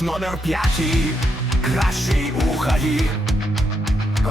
наш номер п'ятий, кращий у.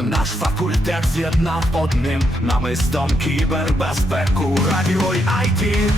Наш факультет з'єднав одним намистом кібербезпеку, радіо й IT.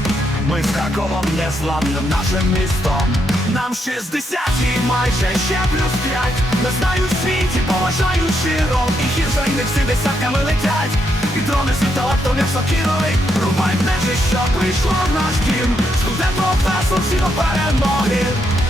Ми з Харковом незламним нашим містом. Нам 60 і майже ще плюс 5 Не знають світі, поважають щиро І і не всі десятками летять І дрони з інтелектом, як сокіровий Рубають межі, що прийшло в наш дім. Студент професор всі до перемоги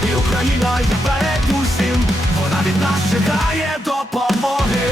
І Україна йде перед усім. Вона від нас чекає допомоги.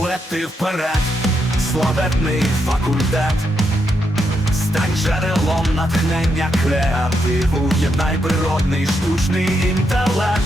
Лети вперед, славетний факультет. Стань джерелом натхнення креативу. Єднай природний штучний інтелект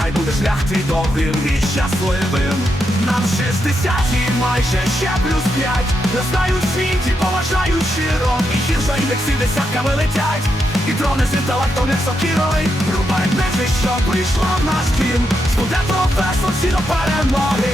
Хай буде шлях твій довгим і щасливим. Нам 60 і майже ще плюс 5 Не знають світі, поважають щиро. І хіржа індексі десятками летять. І дрони з інтелектом, як сокіровий Рубають межі, що прийшла в наш дім. Студент професор всі до перемоги.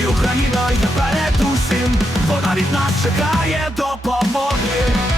І Україна йде перед усім. Вона від нас чекає допомоги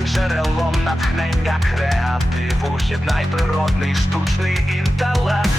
Стань джерелом натхнення креативу. Єднай природний штучний інтелект.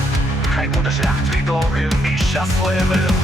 Хай буде шлях твій довгим і щасливим.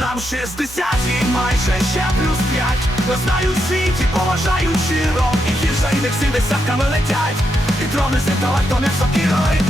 Нам 60 і майже ще плюс 5 Не знають світі, поважають щиро. І хіржа індексі десятками летять. І дрони з інтелектом, як сокірой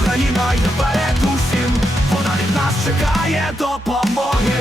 Україна йде перед усім. Вона від нас чекає допомоги.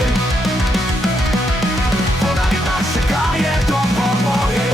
Вона від нас чекає допомоги.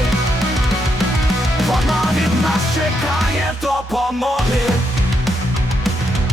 Вона від нас чекає допомоги.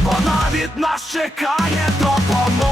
Вона від нас чекає допомоги